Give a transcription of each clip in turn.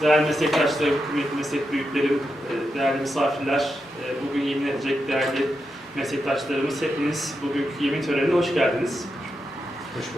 Değerli meslektaşlarım, kıymetli meslek büyüklerim, e, değerli misafirler, e, bugün yemin edecek değerli meslektaşlarımız hepiniz bugünkü yemin törenine hoş geldiniz.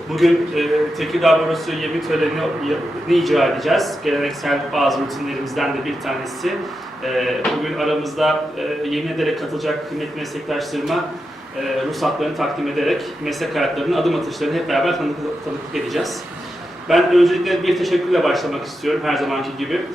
Bugün e, Tekirdağ Barosu yemin törenini icra edeceğiz. Geleneksel bazı rutinlerimizden de bir tanesi. E, bugün aramızda e, yemin ederek katılacak kıymetli meslektaşlarıma e, ruhsatlarını takdim ederek meslek hayatlarının adım atışlarını hep beraber tanıklık edeceğiz. Ben öncelikle bir teşekkürle başlamak istiyorum her zamanki gibi.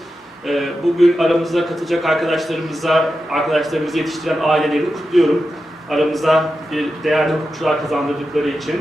Ee, Bugün aramızda katılacak arkadaşlarımıza, arkadaşlarımızı yetiştiren ailelerini kutluyorum. Aramıza bir değerli hukukçular kazandırdıkları için.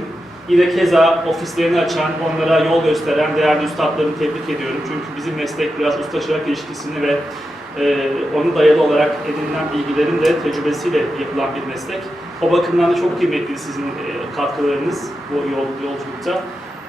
Yine keza ofislerini açan, onlara yol gösteren değerli üstadlarımı tebrik ediyorum. Çünkü bizim meslek biraz usta çırak ilişkisini ve e, onu dayalı olarak edinilen bilgilerin de tecrübesiyle yapılan bir meslek. O bakımdan da çok kıymetli sizin e, katkılarınız bu yol, yolculukta.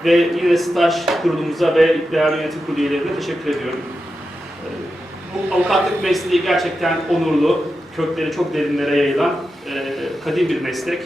Ve yine staj kurulumuza ve değerli yönetim kurulu üyelerine teşekkür ediyorum. Ee, Bu avukatlık mesleği gerçekten onurlu, kökleri çok derinlere yayılan e, kadim bir meslek.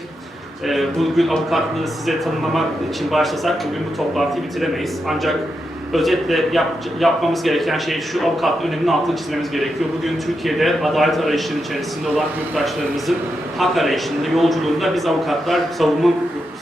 E, Bugün avukatlığı size tanımlamak için başlasak bugün bu toplantıyı bitiremeyiz. Ancak özetle yap- yapmamız gereken şey şu avukatlığın önemini altını çizmemiz gerekiyor. Bugün Türkiye'de adalet arayışının içerisinde olan yurttaşlarımızın hak arayışında, yolculuğunda biz avukatlar savunma,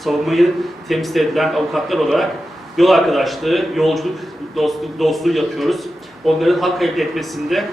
savunmayı temsil edilen avukatlar olarak yol arkadaşlığı, yolculuk, dostluk, dostluğu yapıyoruz. Onların hak elde etmesinde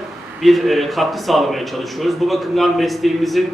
bir e, katkı sağlamaya çalışıyoruz. Bu bakımdan mesleğimizin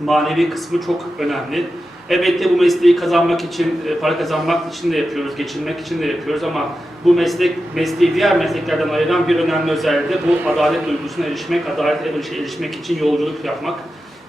manevi kısmı çok önemli. Elbette bu mesleği kazanmak için, e, para kazanmak için de yapıyoruz, geçinmek için de yapıyoruz ama bu meslek, mesleği diğer mesleklerden ayıran bir önemli özelliği de bu adalet duygusuna erişmek, adalete eriş- erişmek için yolculuk yapmak,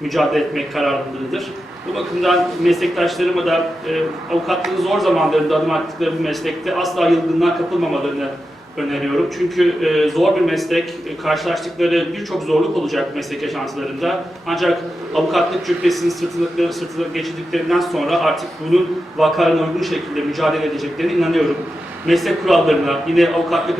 mücadele etmek kararlılığıdır. Bu bakımdan meslektaşlarıma da e, avukatlığın zor zamanlarında adım attıkları bu meslekte asla yılgınlığa kapılmamalarını öneriyorum. Çünkü e, zor bir meslek, e, karşılaştıkları birçok zorluk olacak meslek yaşantılarında. Ancak avukatlık cübbesini sırtına, sırtına geçirdiklerinden sonra artık bunun vakarına uygun şekilde mücadele edeceklerine inanıyorum. Meslek kurallarına, yine avukatlık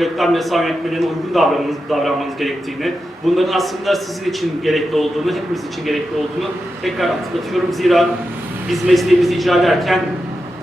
reklam yasa yönetmelerine uygun davranmanız, davranmanız gerektiğini, bunların aslında sizin için gerekli olduğunu, hepimiz için gerekli olduğunu tekrar hatırlatıyorum. Zira biz mesleğimizi icra ederken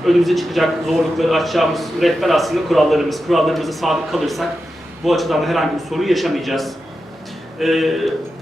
önümüze çıkacak zorlukları aşacağımız rehber aslında kurallarımız. Kurallarımıza sadık kalırsak bu açıdan da herhangi bir sorun yaşamayacağız. Ee,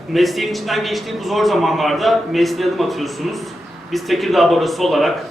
mesleğin içinden geçtiği bu zor zamanlarda mesleğe adım atıyorsunuz. Biz Tekirdağ Barosu olarak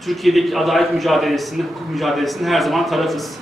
Türkiye'deki adalet mücadelesinde, hukuk mücadelesinde her zaman tarafız.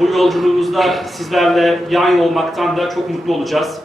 Bu yolculuğumuzda sizlerle yan yana olmaktan da çok mutlu olacağız.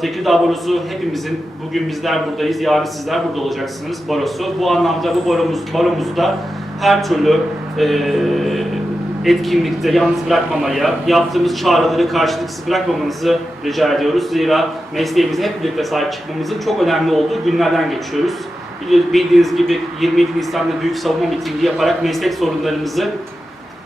Tekirdağ Barosu hepimizin, bugün bizler buradayız, yarın sizler burada olacaksınız barosu. Bu anlamda bu baromuz, baromuzu her türlü eee etkinlikte yalnız bırakmamaya, yaptığımız çağrıları karşılıksız bırakmamanızı rica ediyoruz. Zira mesleğimize hep birlikte sahip çıkmamızın çok önemli olduğu günlerden geçiyoruz. Bildiğiniz gibi 27 Nisan'da büyük savunma mitingi yaparak meslek sorunlarımızı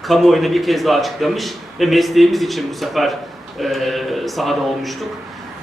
kamuoyuna bir kez daha açıklamış ve mesleğimiz için bu sefer e, sahada olmuştuk.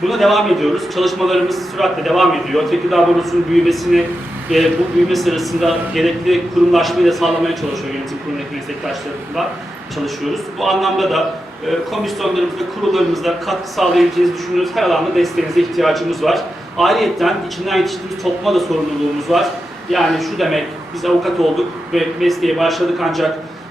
Buna devam ediyoruz. Çalışmalarımız süratle devam ediyor. Tekirdağ Barosu'nun büyümesini ve bu büyüme sırasında gerekli kurumlaşmayı da sağlamaya çalışıyor yönetim kurumundaki meslektaşlarımızla çalışıyoruz. Bu anlamda da e, komisyonlarımızda, kurullarımızda katkı sağlayabileceğinizi düşündüğünüz her alanda desteğinize ihtiyacımız var. Ayrıyeten içinden yetiştiğimiz topluma da sorumluluğumuz var. Yani şu demek, biz avukat olduk ve mesleğe başladık ancak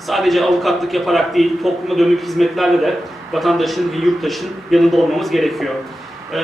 sadece avukatlık yaparak değil, topluma dönük hizmetlerle de vatandaşın ve yurttaşın yanında olmamız gerekiyor. Ee,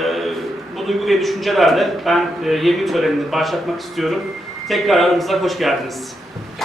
bu duygu ve düşüncelerle ben e, yemin törenini başlatmak istiyorum. Tekrar aramıza hoş geldiniz.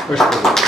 Hoş bulduk.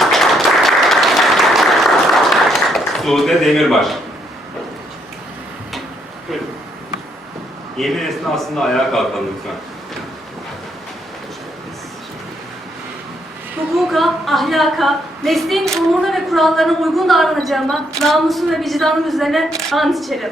Sude Demirbaş. Buyurun. Yemin esnasında ayağa kalkalım lütfen. Hukuka, ahlaka, mesleğin onuruna ve kurallarına uygun davranacağıma namusum ve vicdanım üzerine ant içerim.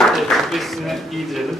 Evet, Vesine giydirelim.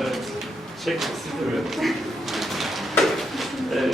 Evet. Çek, siz de buyurun. Ee,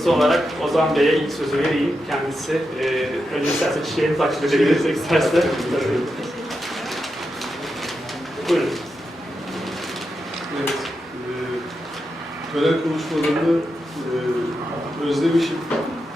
ustası olarak Ozan Bey'e ilk sözü vereyim. Kendisi e, önce isterse çiçeğini takdim edebilirsek isterse. Buyurun. Evet. E, tören konuşmalarını e, özlemişim.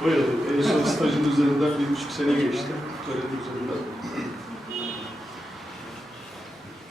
Buyurun. En son stajın üzerinden bir buçuk sene geçti. Tören üzerinden.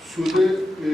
Sude e,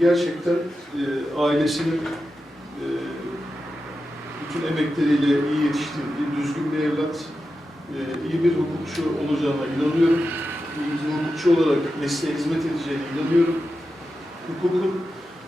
gerçekten e, ailesinin bütün emekleriyle iyi yetiştirdiği, düzgün bir evlat, e, iyi bir hukukçu olacağına inanıyorum. İyi bir hukukçu olarak mesleğe hizmet edeceğine inanıyorum. Hukukun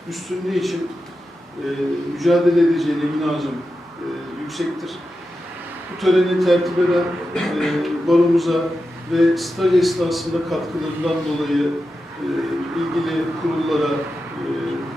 üstünlüğü için e, mücadele edeceğine inancım e, yüksektir. Bu töreni tertip eden baromuza ve staj esnasında katkılarından dolayı ilgili kurullara,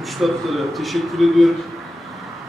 üstadlara teşekkür ediyorum.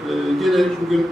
E, gene bugün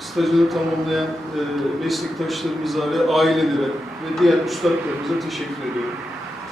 stajını tamamlayan e, meslektaşlarımıza ve ailelere ve diğer üstadlarımıza teşekkür ediyorum.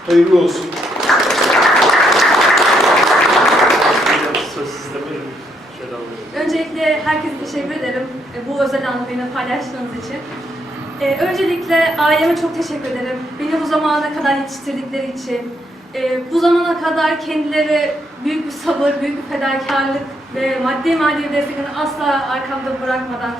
Hayırlı olsun. Öncelikle herkese teşekkür ederim e, bu özel anı benimle paylaştığınız için. E, öncelikle aileme çok teşekkür ederim. Beni bu zamana kadar yetiştirdikleri için. E, bu zamana kadar kendileri büyük bir sabır, büyük bir fedakarlık ve maddi manevi destekini asla arkamda bırakmadan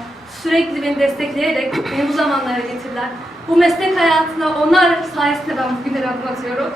sürekli beni destekleyerek beni bu zamanlara getirdiler. Bu meslek hayatına onlar sayesinde ben bugünlere adım atıyorum.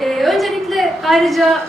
E, öncelikle ayrıca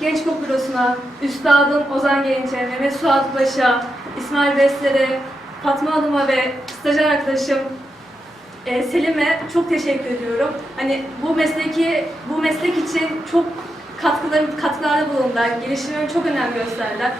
Genç Kok Bürosu'na, Üstadım Ozan Genç'e, Mehmet Suat Paşa, İsmail Besler'e, Fatma Hanım'a ve stajyer arkadaşım e, Selim'e çok teşekkür ediyorum. Hani bu mesleki, bu meslek için çok katkıları, katkılarda bulundular, gelişimime çok önem gösterdiler.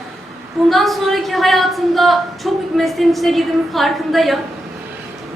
Bundan sonraki hayatımda çok büyük mesleğin içine girdiğimin farkındayım.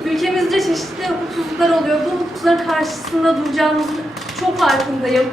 Ülkemizde çeşitli hukuksuzluklar oluyor. Bu hukuksuzların karşısında duracağımızın çok farkındayım.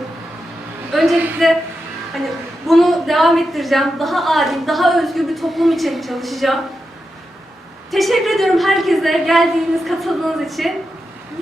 Öncelikle hani bunu devam ettireceğim. Daha adil, daha özgür bir toplum için çalışacağım. Teşekkür ediyorum herkese geldiğiniz, katıldığınız için.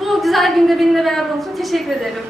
Bu güzel günde benimle beraber olduğunuz için teşekkür ederim.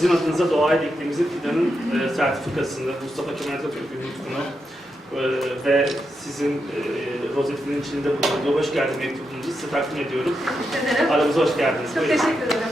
Sizin adınıza doğaya diktiğimizin fidanın e, sertifikasını, Mustafa Kemal Atatürk'ün nutkunu e, ve sizin e, rozetinin içinde bulunduğu hoş geldin mektubunuzu size takdim ediyorum. Teşekkür ederim. Aramıza hoş geldiniz. Çok Buyurun. teşekkür ederim.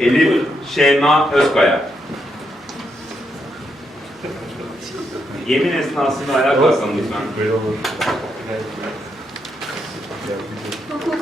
Elif Şeyma Özkaya. Yemin esnasında ayağa kalkalım lütfen.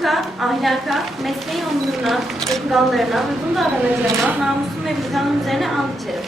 Hukuka, ahlaka, mesleğin onuruna ve kurallarına uygun davranacağıma namusum ve vicdanım üzerine and içerim.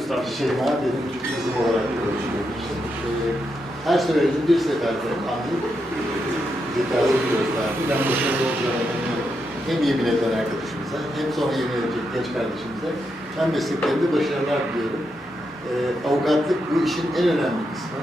Buyurun üstadım. Şeyma benim kızım olarak görüşüyoruz. Ee, her söylediğim bir seferde anlayıp zekasını gösterdi. Ben başarılı olacağına. Hem yemin eden arkadaşımıza hem sonra yemin edecek genç kardeşimize ben mesleklerinde başarılar diliyorum. Ee, avukatlık bu işin en önemli kısmı.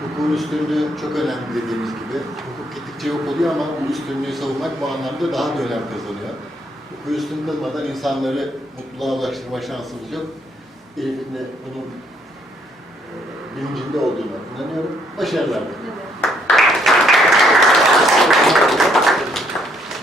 Hukukun üstünlüğü çok önemli dediğimiz gibi. Hukuk gittikçe yok oluyor ama bu üstünlüğü savunmak bu anlamda daha da önem kazanıyor. Hukuku üstün kılmadan insanları mutluluğa ulaştırma şansımız yok. Elif'in de bunun e, bilincinde olduğuna inanıyorum. Başarılar dilerim.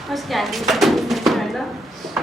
Hoş geldiniz tekrardan.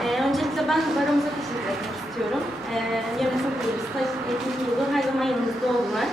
Ee, öncelikle ben baromuza teşekkür etmek istiyorum. Ee, yönetim kurulu, staj eğitim kurulu her zaman yanımızda oldular.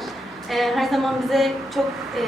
Ee, her zaman bize çok e,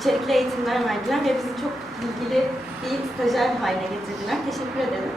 içerikli eğitimler verdiler ve bizi çok bilgili bir stajyer haline getirdiler. Teşekkür ederim.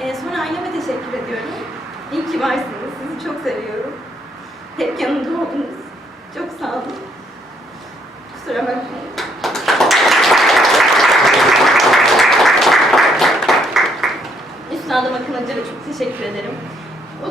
Ee, sonra aileme teşekkür ediyorum. İyi ki varsınız. Sizi çok seviyorum. Hep yanımda oldunuz. Çok sağ olun. Kusura bakmayın. Üstadım Akın Acar'a çok teşekkür ederim.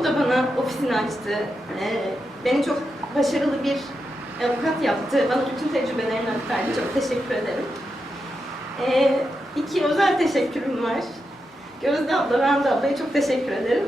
O da bana ofisini açtı. Ee, beni çok başarılı bir avukat yaptı. Bana bütün tecrübelerini aktardı. Çok teşekkür ederim. Ee, iki özel teşekkürüm var. Gözde abla Hande ablaya çok teşekkür ederim.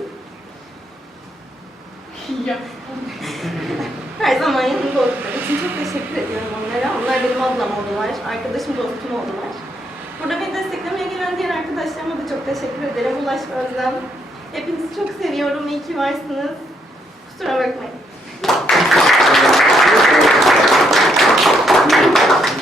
Her zaman yanımda oldukları için çok teşekkür ediyorum onlara. Onlar benim ablam oldular, arkadaşım dostum oldular. Burada beni desteklemeye gelen diğer arkadaşlarıma da çok teşekkür ederim. Ulaş Özlem. Hepinizi çok seviyorum. İyi ki varsınız. Kusura bakmayın.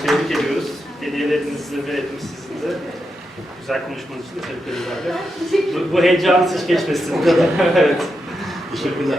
Tebrik ediyoruz. Hediyeleriniz size ve etmiş sizin de. Güzel konuşmanız için teşekkür ederiz. Bu, bu heyecanınız hiç geçmesin. evet. Teşekkürler.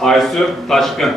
Aysu Taşkın.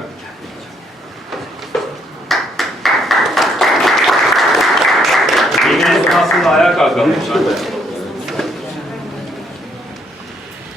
Yemin esnasında ayağa kalkalım.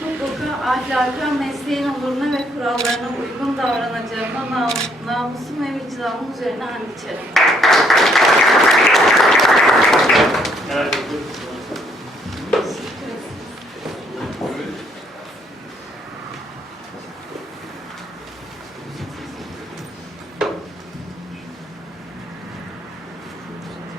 Hukuka, ahlaka, mesleğin onuruna ve kurallarına uygun davranacağıma nam- namusum ve vicdanım üzerine and içerim. Evet, buyurun.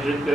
Öncelikle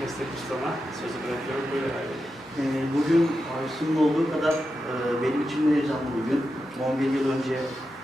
meslek ustama sözü bırakıyorum. Buyurun abi. Ee, Bugün Aysun'un olduğu kadar e, benim için de heyecanlı bugün. 11 yıl önce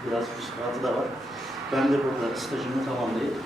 biraz füskatı da var. Ben de burada stajımı tamamlayıp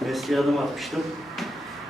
mesleğe adım atmıştım.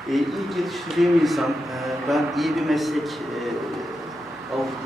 Ee, İlk yetiştirdiğim insan, e, ben iyi bir meslek, e,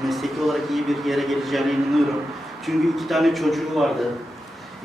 mesleki olarak iyi bir yere geleceğine inanıyorum. Çünkü iki tane çocuğu vardı.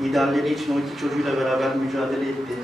İdealleri için o iki çocuğuyla beraber mücadele etti.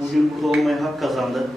Bugün burada olmaya hak kazandı.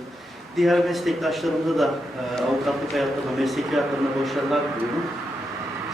Diğer meslektaşlarımda da e, avukatlık hayatlarında, mesleki hayatlarında başarılar diliyorum.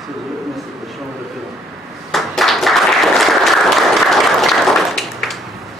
Sözü meslektaşıma bırakıyorum.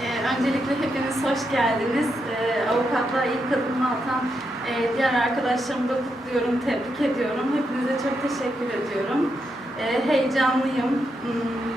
Ee, öncelikle hepiniz hoş geldiniz. Ee, avukatlığa ilk adımını atan e, diğer arkadaşlarımı da kutluyorum, tebrik ediyorum. Hepinize çok teşekkür ediyorum. Ee, heyecanlıyım. Hmm,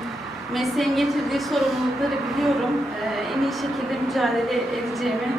mesleğin getirdiği sorumlulukları biliyorum. Ee, en iyi şekilde mücadele edeceğimi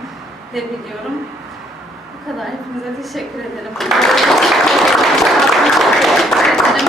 de biliyorum. Bu kadar. Hepinize teşekkür ederim.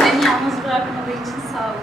Beni yalnız bırakmadığı için sağ olun.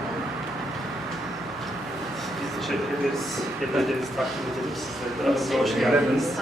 Biz teşekkür ederiz. Yeterlerinizi takdim edelim sizlere de. Aramıza hoş geldiniz.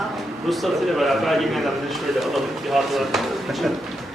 Ruhsatıyla beraber edenleri şöyle alalım bir hatıra için.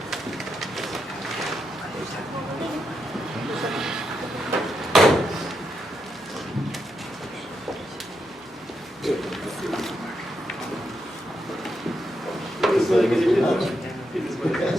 Biriniz böyle.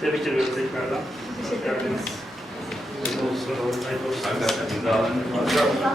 Tebrik ediyoruz tekrardan. Hoş geldiniz. Hayırlı olsun. Hayırlı olsun.